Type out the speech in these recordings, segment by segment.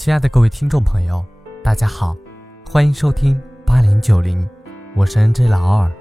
亲爱的各位听众朋友，大家好，欢迎收听八零九零，我是 N J 老二。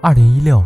二零一六，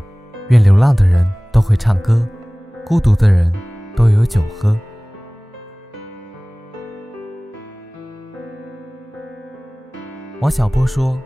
愿流浪的人都会唱歌，孤独的人都有酒喝。王小波说：“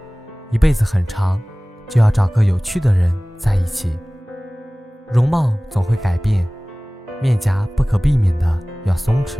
一辈子很长，就要找个有趣的人在一起。容貌总会改变，面颊不可避免的要松弛。”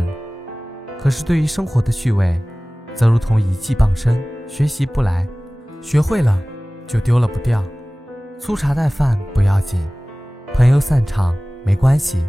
可是，对于生活的趣味，则如同一技傍身，学习不来，学会了就丢了不掉。粗茶淡饭不要紧，朋友散场没关系，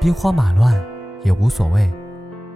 兵荒马乱也无所谓。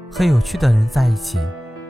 和有趣的人在一起，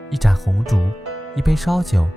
一盏红烛，一杯烧酒，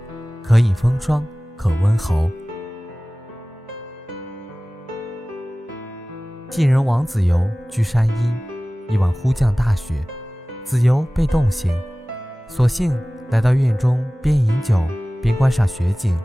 可饮风霜，可温喉。晋人王子猷居山阴，一晚忽降大雪。子由被冻醒，索性来到院中，边饮酒边观赏雪景，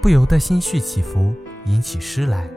不由得心绪起伏，吟起诗来。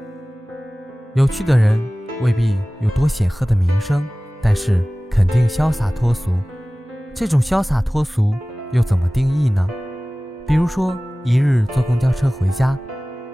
有趣的人未必有多显赫的名声，但是肯定潇洒脱俗。这种潇洒脱俗又怎么定义呢？比如说，一日坐公交车回家，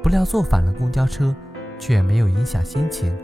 不料坐反了公交车，却没有影响心情，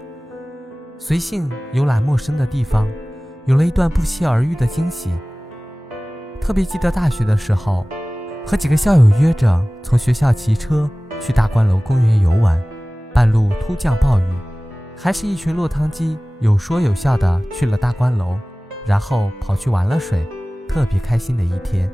随性游览陌生的地方。有了一段不期而遇的惊喜。特别记得大学的时候，和几个校友约着从学校骑车去大观楼公园游玩，半路突降暴雨，还是一群落汤鸡有说有笑的去了大观楼，然后跑去玩了水，特别开心的一天。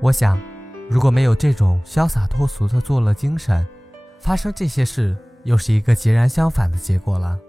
我想，如果没有这种潇洒脱俗的作乐精神，发生这些事又是一个截然相反的结果了。《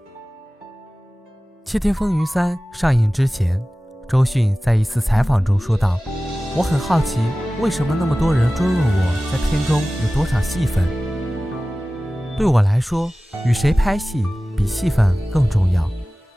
窃听风云三》上映之前，周迅在一次采访中说道：“我很好奇，为什么那么多人追问我在片中有多少戏份？对我来说，与谁拍戏比戏份更重要。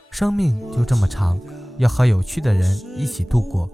生命就这么长，要和有趣的人一起度过。”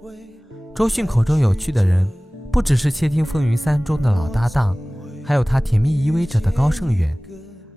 周迅口中有趣的人，不只是《窃听风云三》中的老搭档，还有他甜蜜依偎着的高胜远。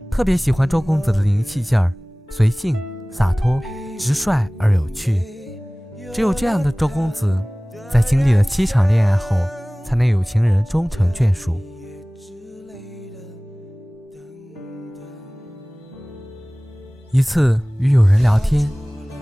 特别喜欢周公子的灵气劲儿，随性。洒脱、直率而有趣，只有这样的周公子，在经历了七场恋爱后，才能有情人终成眷属。一次与友人聊天，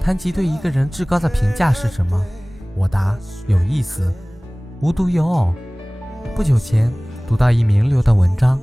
谈及对一个人至高的评价是什么，我答：有意思，无独有偶。不久前读到一名流的文章，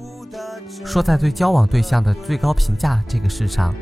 说在对交往对象的最高评价这个事上。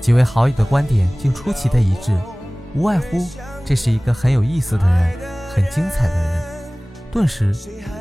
几位好友的观点竟出奇的一致，无外乎这是一个很有意思的人，很精彩的人。顿时，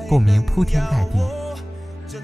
共鸣铺天盖地。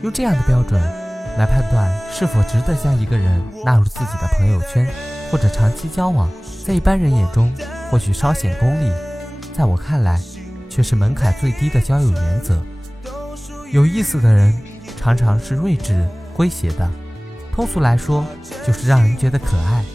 用这样的标准来判断是否值得将一个人纳入自己的朋友圈或者长期交往，在一般人眼中或许稍显功利，在我看来却是门槛最低的交友原则。有意思的人常常是睿智诙谐的。通俗来说，就是让人觉得可爱。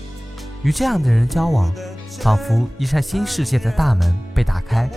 与这样的人交往，仿佛一扇新世界的大门被打开，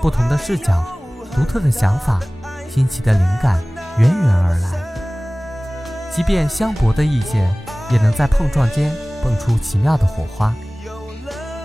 不同的视角、独特的想法、新奇的灵感源源而来。即便相驳的意见，也能在碰撞间蹦出奇妙的火花。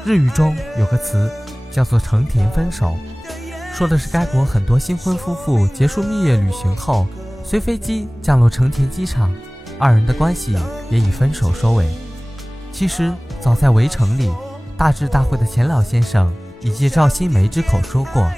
日语中有个词叫做“成田分手”，说的是该国很多新婚夫妇结束蜜月旅行后，随飞机降落成田机场。二人的关系也以分手收尾。其实，早在《围城》里，大智大慧的钱老先生已借赵新梅之口说过，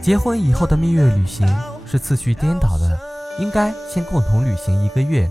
结婚以后的蜜月旅行是次序颠倒的，应该先共同旅行一个月，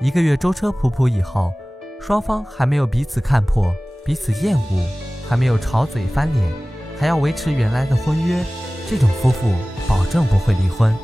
一个月舟车仆仆以后，双方还没有彼此看破、彼此厌恶，还没有吵嘴翻脸，还要维持原来的婚约，这种夫妇保证不会离婚。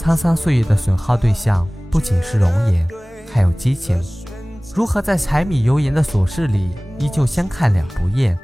沧桑岁月的损耗对象。不仅是容颜，还有激情。如何在柴米油盐的琐事里依旧相看两不厌？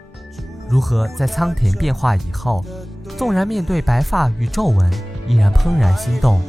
如何在苍田变化以后，纵然面对白发与皱纹，依然怦然心动？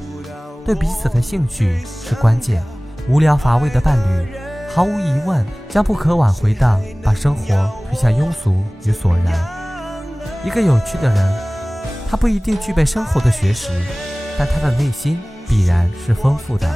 对彼此的兴趣是关键。无聊乏味的伴侣，毫无疑问将不可挽回地把生活推向庸俗与索然。一个有趣的人，他不一定具备深厚的学识，但他的内心。必然是丰富的，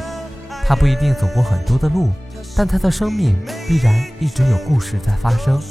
他不一定走过很多的路，但他的生命必然一直有故事在发生。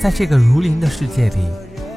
在这个如林的世界里，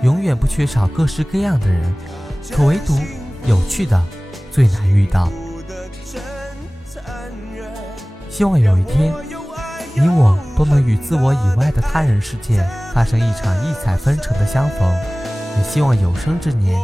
永远不缺少各式各样的人，可唯独有趣的最难遇到。希望有一天，你我都能与自我以外的他人世界发生一场异彩纷呈的相逢。也希望有生之年，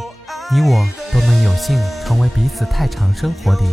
你我都能有幸成为彼此太长生活里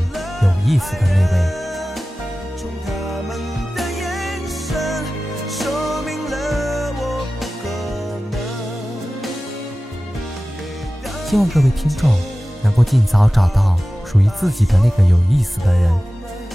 有意思的那位。希望各位听众能够尽早找到属于自己的那个有意思的人。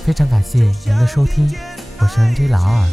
非常感谢您的收听，我是 NJ 老二。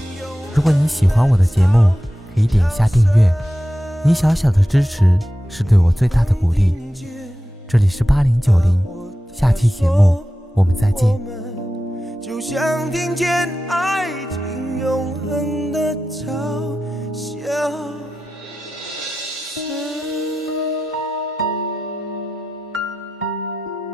如果你喜欢我的节目，可以点一下订阅，你小小的支持是对我最大的鼓励。这里是八零九零，下期节目我们再见。就像听见爱情永恒的